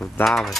No dawaj.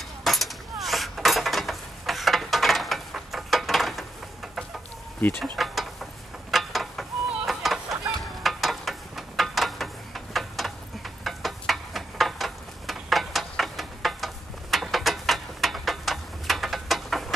Liczysz?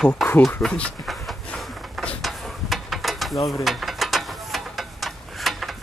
O kurwa. Dobry.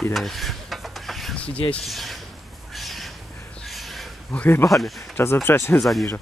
Ile jest? 30. Pojebany. Czasoprzestrzeń zaniża.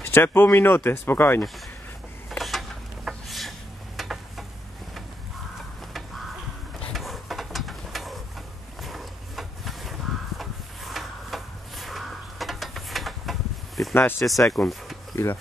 Jeszcze pół minuty, spokojnie. Piętnaście sekund. Ile?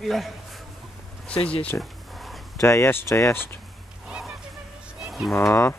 Ile? 60. Cze, jeszcze, jeszcze. No.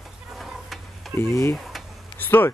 I... Stój!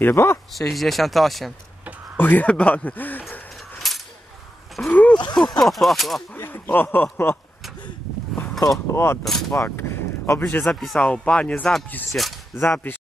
Ile było? 68. Ujebany. What the fuck? Oby się zapisało. Panie, zapisz się. Zapisz